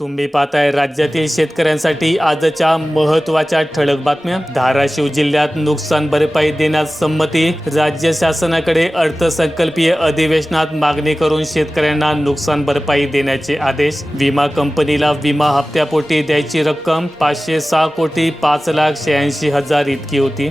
तुम्ही पाहताय राज्यातील शेतकऱ्यांसाठी आजच्या महत्त्वाच्या ठळक बातम्या. धाराशिव जिल्ह्यात नुकसान भरपाई देण्यास संमती राज्य शासनाकडे अर्थसंकल्पीय अधिवेशनात मागणी करून शेतकऱ्यांना नुकसान भरपाई देण्याचे आदेश. विमा कंपनीला विमा हप्त्यापोटी द्यायची रक्कम पाचशे सहा कोटी पाच लाख शहाऐंशी हजार इतकी होती.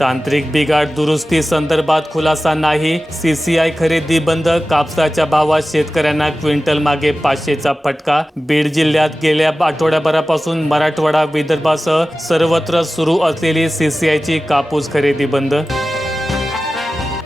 तांत्रिक बिघाड दुरुस्ती संदर्भात खुलासा नाही. सीसीआय खरेदी बंद कापसाच्या भावात शेतकऱ्यांना क्विंटल मागे पाचशेचा फटका. बीड जिल्ह्यात गेल्या आठवड्याभरापासून मराठवाडा विदर्भासह सर्वत्र सुरू असलेली सीसीआयची कापूस खरेदी बंद.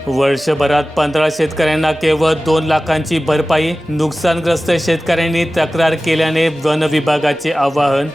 वर्षभरात पंधरा शेतकऱ्यांना केवळ दोन लाखांची भरपाई नुकसानग्रस्त शेतकऱ्यांनी तक्रार केल्याने वन विभागाचे आवाहन.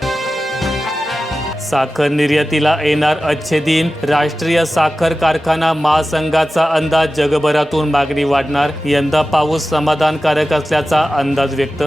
साखर निर्यातीला येणार अच्छे दिन राष्ट्रीय साखर कारखाना महासंघाचा अंदाज जगभरातून मागणी वाढणार. यंदा पाऊस समाधानकारक असल्याचा अंदाज व्यक्त.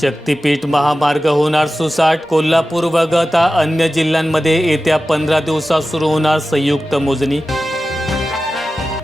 शक्तीपीठ महामार्ग होणार सुसाट. कोल्हापूर वगळता अन्य जिल्ह्यांमध्ये येत्या पंधरा दिवसात सुरू होणार संयुक्त मोजणी.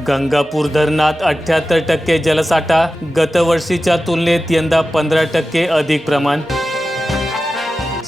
गंगापूर धरणात अठ्याहत्तर टक्के जलसाठा. गतवर्षीच्या तुलनेत यंदा पंधरा टक्के अधिक प्रमाण.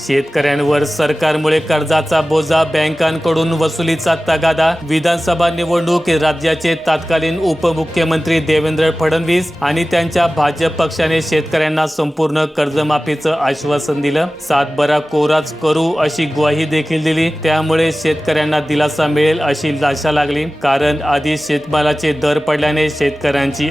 शेतकऱ्यांवर सरकारमुळे कर्जाचा बोजा बँकांकडून वसुलीचा तगादा. विधानसभा निवडणूक राज्याचे तत्कालीन उपमुख्यमंत्री देवेंद्र फडणवीस आणि त्यांच्या भाजप पक्षाने शेतकऱ्यांना संपूर्ण कर्जमाफीचं आश्वासन दिलं. सातबारा कोराच करू अशी ग्वाही देखील दिली. त्यामुळे शेतकऱ्यांना दिलासा मिळेल अशी लाशा लागली. कारण आधी शेतमालाचे दर पडल्याने शेतकऱ्यांची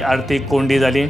आर्थिक कोंडी झाली.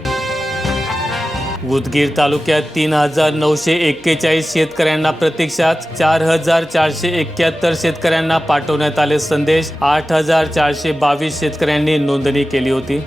उदगीर तालुक्यात तीन हजार नऊशे एक्केचाळीस शेतकऱ्यांना प्रत्यक्षात चार हजार चारशे एक्क्याहत्तर शेतकऱ्यांना पाठवण्यात आले संदेश. आठ हजार चारशे बावीस शेतकऱ्यांनी नोंदणी केली होती.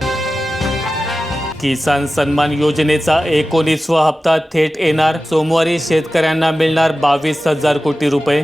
किसान सन्मान योजनेचा एकोणीसवा हप्ता थेट येणार. सोमवारी शेतकऱ्यांना मिळणार बावीस हजार कोटी रुपये.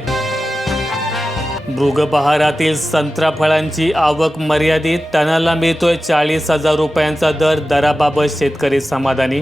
मृगबहारातील संत्रा फळांची आवक मर्यादित. टनाला मिळतोय चाळीस हजार रुपयांचा दर. दराबाबत शेतकरी समाधानी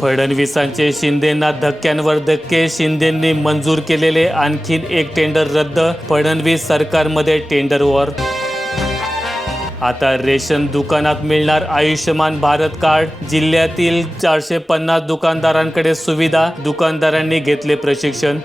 फडणवीसांचे शिंदेना धक्क्यांवर धक्के. शिंदेंनी मंजूर केलेले आणखीन एक टेंडर रद्द फडणवीस सरकारमध्ये टेंडर वॉर आता रेशन दुकानात मिळणार आयुष्यमान भारत कार्ड. जिल्ह्यातील चारशे पन्नास दुकानदारांकडे सुविधा दुकानदारांनी घेतले प्रशिक्षण.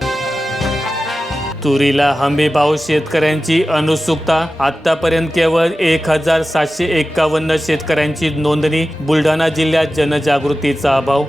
तुरीला हमी भाव शेतकऱ्यांची अनुत्सुकता आतापर्यंत केवळ एक हजार सातशे एक्कावन्न शेतकऱ्यांची नोंदणी बुलढाणा जिल्ह्यात जनजागृतीचा अभाव.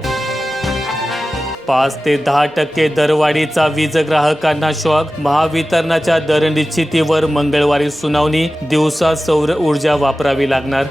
पाच ते दहा टक्के दरवाढीचा वीज ग्राहकांना शॉक महावितरणाच्या दर निश्चितीवर मंगळवारी सुनावणी दिवसा सौर ऊर्जा वापरावी लागणार.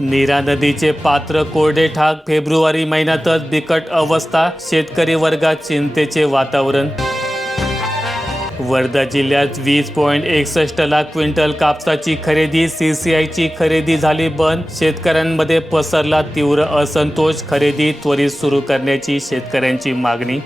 नीरा नदीचे पात्र कोरडे ठाक फेब्रुवारी महिन्यातच बिकट अवस्था शेतकरी वर्गात चिंतेचे वातावरण. वर्धा जिल्ह्यात वीस पॉईंट एकसष्ट लाख क्विंटल कापसाची खरेदी सीसीआयची खरेदी झाली बंद. शेतकऱ्यांमध्ये पसरला तीव्र असंतोष. खरेदी त्वरित सुरू करण्याची शेतकऱ्यांची मागणी.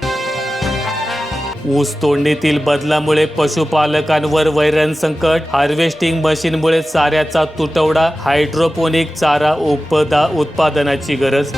ऊस तोडणीतील बदलामुळे पशुपालकांवर वैरण संकट. हार्वेस्टिंग मशीनमुळे चाऱ्याचा तुटवडा. हायड्रोपोनिक चारा उपदा उत्पादनाची गरज.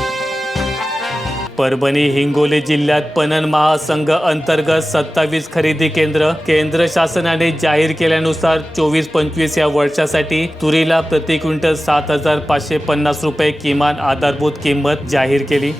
परभणी हिंगोली जिल्ह्यात पणन महासंघ अंतर्गत सत्तावीस खरेदी केंद्र केंद्र शासनाने जाहीर केल्यानुसार चोवीस पंचवीस या वर्षासाठी तुरीला प्रति क्विंटल सात हजार पाचशे पन्नास रुपये किमान आधारभूत किंमत जाहीर केली.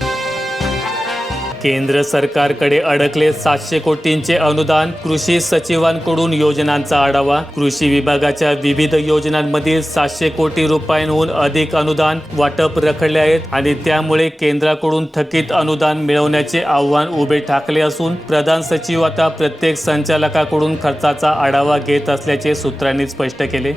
केंद्र सरकारकडे अडकले सातशे कोटींचे अनुदान कृषी सचिवांकडून योजनांचा आढावा. कृषी विभागाच्या विविध योजनांमधील सातशे कोटी रुपयांहून अधिक अनुदान वाटप रखडले आहेत आणि त्यामुळे केंद्राकडून थकीत अनुदान मिळवण्याचे आव्हान उभे ठाकले असून प्रधान सचिव आता प्रत्येक संचालकाकडून खर्चाचा आढावा घेत असल्याचे सूत्रांनी स्पष्ट केले.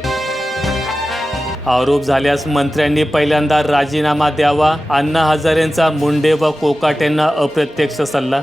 आरोप झाल्यास मंत्र्यांनी पहिल्यांदा राजीनामा द्यावा. अण्णा हजारेंचा मुंडे व कोकाटेंना अप्रत्यक्ष सल्ला.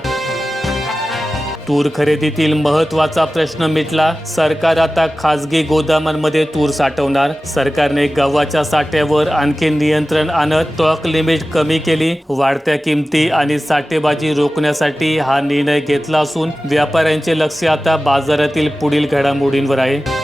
तूर खरेदीतील महत्त्वाचा प्रश्न मिटला. सरकार आता खासगी गोदामांमध्ये तूर साठवणार. सरकारने गव्हाच्या साठ्यावर आणखी नियंत्रण आणत स्टॉक लिमिट कमी केली. वाढत्या किमती आणि साठेबाजी रोखण्यासाठी हा निर्णय घेतला असून व्यापाऱ्यांचे लक्ष आता बाजारातील पुढील घडामोडींवर आहे.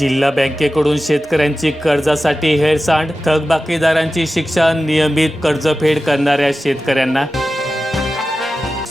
जिल्हा बँकेकडून शेतकऱ्यांची कर्जासाठी हेळसांड थकबाकीदारांची शिक्षा नियमित कर्जफेड करणाऱ्या शेतकऱ्यांना.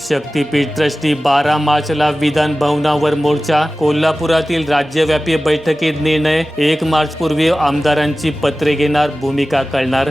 शक्तीपीठ ट्रस्टी बारा मार्चला विधान भवनावर मोर्चा कोल्हापुरातील राज्यव्यापी बैठकीत निर्णय एक मार्च पूर्वी आमदारांची पत्रे घेणार भूमिका कळणार.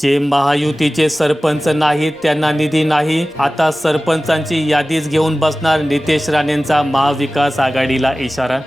जे महायुतीचे सरपंच नाहीत त्यांना निधी नाही आता सरपंचांची यादीच घेऊन बसणार नितेश राणेंचा महाविकास आघाडीला इशारा.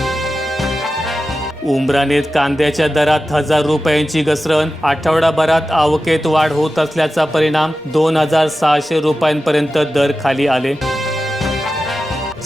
उमरानेत कांद्याच्या दरात हजार रुपयांची घसरण. आठवडाभरात आवकेत वाढ होत असल्याचा परिणाम दोन हजार सहाशे रुपयांपर्यंत दर खाली आले.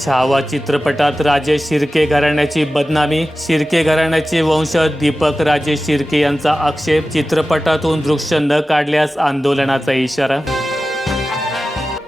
छावा चित्रपटात राजेश शिर्के घराण्याची बदनामी. शिर्के घराण्याचे वंशज दीपक राजेश शिर्के यांचा आक्षेप. चित्रपटातून दृश्य न काढल्यास आंदोलनाचा इशारा.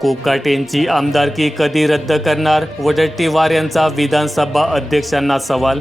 कोकाटेंची आमदारकी कधी रद्द करणार? वडट्टीवार यांचा विधानसभा अध्यक्षांना सवाल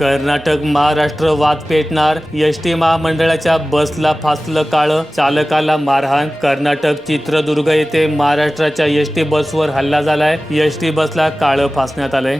कर्नाटक महाराष्ट्र वाद पेटणार. एस टी महामंडळाच्या बसला फासलं काळं. चालकाला मारहाण. कर्नाटक चित्रदुर्ग येथे महाराष्ट्राच्या एस टी बसवर हल्ला झालाय. एस टी बसला काळं फासण्यात आलंय.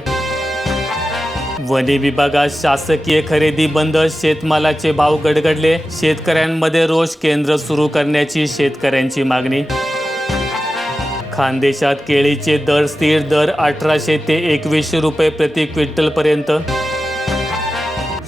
वन विभागात शासकीय खरेदी बंद. शेतमालाचे भाव गडगडले. शेतकऱ्यांमध्ये रोष. केंद्र सुरू करण्याची शेतकऱ्यांची मागणी. खानदेशात केळीचे दर स्थिर दर अठराशे ते एकवीसशे रुपये प्रति क्विंटलपर्यंत.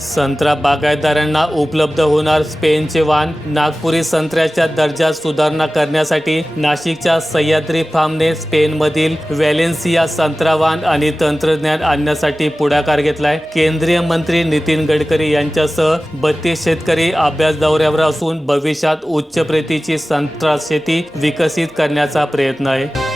संत्रा बागायतदारांना उपलब्ध होणार स्पेनचे वाण नागपुरी संत्र्याच्या दर्जात सुधारणा करण्यासाठी नाशिकच्या सह्याद्री फार्मने स्पेनमधील व्हॅलेन्सिया संत्रा वाण आणि तंत्रज्ञान आणण्यासाठी पुढाकार घेतलाय. केंद्रीय मंत्री नितीन गडकरी यांच्यासह बत्तीस शेतकरी अभ्यास दौऱ्यावर असून भविष्यात उच्च प्रतीची संत्रा शेती विकसित करण्याचा प्रयत्न आहे.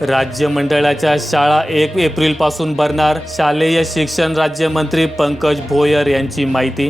राज्य मंडळाच्या शाळा एक एप्रिलपासून भरणार शालेय शिक्षण राज्यमंत्री पंकज भोयर यांची माहिती.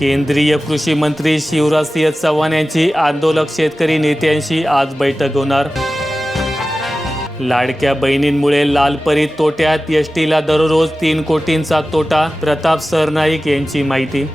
केंद्रीय कृषी मंत्री शिवराजसिंह चव्हाण यांची आंदोलक शेतकरी नेत्यांशी आज बैठक होणार. लाडक्या बहिणींमुळे लालपरी तोट्यात एस टीला दररोज तीन कोटींचा तोटा प्रताप सरनाईक यांची माहिती.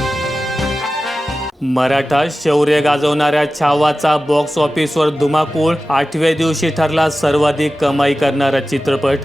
मराठा शौर्य गाजवणाऱ्या छावाचा बॉक्स ऑफिसवर धुमाकूळ आठव्या दिवशी ठरला सर्वाधिक कमाई करणारा चित्रपट.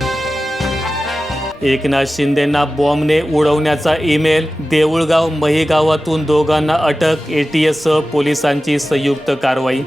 एकनाथ शिंदेंना बॉम्बने उडवण्याचा ईमेल देऊळगाव मही गावातून दोघांना अटक एटीएस पोलिसांची संयुक्त कारवाई.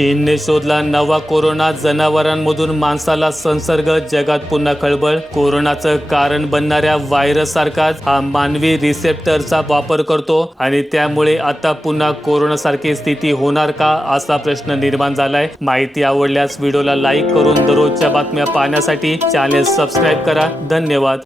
चीनने शोधला नवा कोरोना जनावरांमधून माणसाला संसर्ग जगात पुन्हा खळबळ. कोरोनाचं कारण बनणाऱ्या व्हायरस सारखाच हा मानवी रिसेप्टरचा वापर करतो आणि त्यामुळे आता पुन्हा कोरोनासारखी स्थिती होणार का असा प्रश्न निर्माण झालाय. माहिती आवडल्यास व्हिडिओला लाईक करून दररोजच्या बातम्या पाहण्यासाठी चॅनेल सबस्क्राईब करा. धन्यवाद.